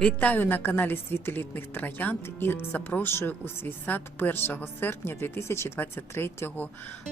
Вітаю на каналі Світ елітних троянд і запрошую у свій сад 1 серпня 2023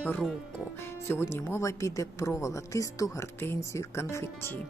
року. Сьогодні мова піде про волотисту гортензію конфетті.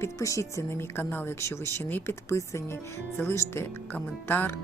Підпишіться на мій канал, якщо ви ще не підписані, залиште коментар,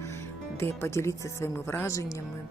де поділіться своїми враженнями.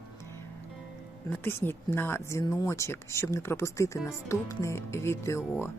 Натисніть на дзвіночок, щоб не пропустити наступне відео.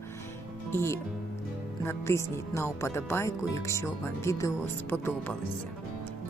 І натисніть на уподобайку, якщо вам відео сподобалося.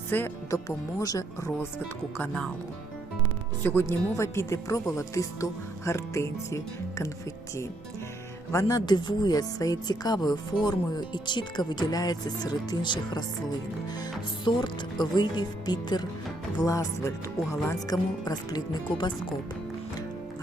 Це допоможе розвитку каналу. Сьогодні мова піде про волотисту гортензію конфетті. Вона дивує своєю цікавою формою і чітко виділяється серед інших рослин. Сорт вивів Пітер Власвельд у голландському розпліднику Баскоп.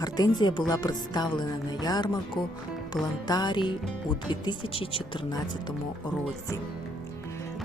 Гортензія була представлена на ярмарку Плантарії у 2014 році.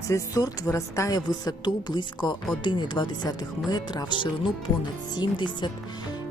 Цей сорт виростає в висоту близько 1,2 метра, в ширину понад 70.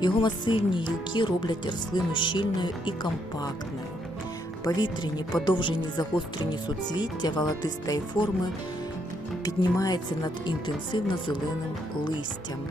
Його масивні гілки роблять рослину щільною і компактною. Повітряні подовжені загострені суцвіття волотистої форми піднімаються над інтенсивно зеленим листям.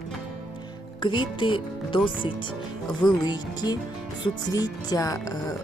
Квіти досить великі, суцвіття е,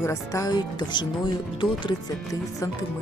виростають довжиною до 30 см.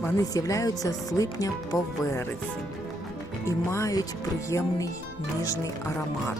Вони з'являються з липня по вересень і мають приємний ніжний аромат.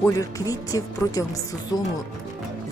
Колір квітів протягом сезону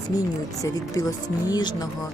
змінюється від білосніжного,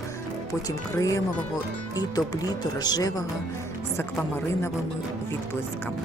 потім кремового і до блідо-рожевого з аквамариновими відблисками.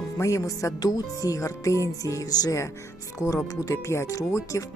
В моєму саду цій гортензії вже скоро буде 5 років.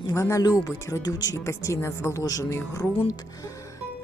Вона любить родючий постійно зволожений ґрунт,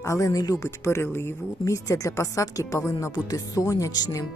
але не любить переливу. Місце для посадки повинно бути сонячним,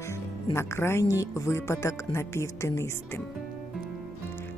на крайній випадок напівтенистим.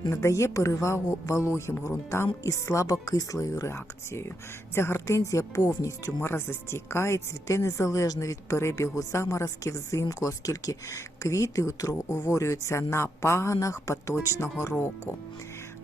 Надає перевагу вологим ґрунтам із слабокислою реакцією. Ця гортензія повністю морозостійка і цвіте незалежно від перебігу заморозків взимку, оскільки квіти утворюються на паганах поточного року.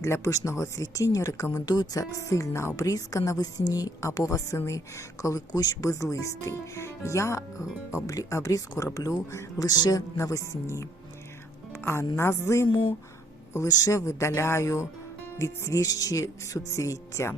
Для пишного цвітіння рекомендується сильна обрізка навесні або восени, коли кущ безлистий. Я е, обрізку роблю лише навесні, а на зиму лише видаляю відсвіжчі суцвіття.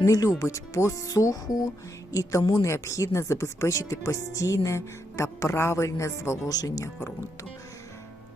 Не любить посуху і тому необхідно забезпечити постійне та правильне зволоження ґрунту.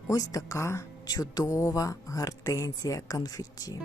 Ось така чудова гортензія конфетті.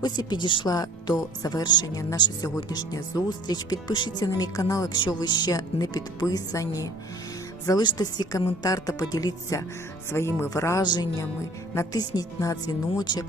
Ось і підійшла до завершення наша сьогоднішня зустріч. Підпишіться на мій канал, якщо ви ще не підписані. Залиште свій коментар та поділіться своїми враженнями, натисніть на дзвіночок,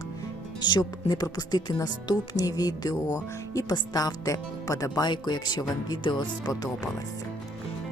щоб не пропустити наступні відео, і поставте вподобайку, якщо вам відео сподобалося.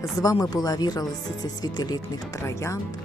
З вами була Віра Лисиця Світ елітних троянд.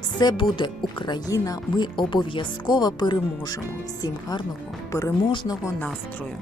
Все буде Україна! Ми обов'язково переможемо. Всім гарного переможного настрою!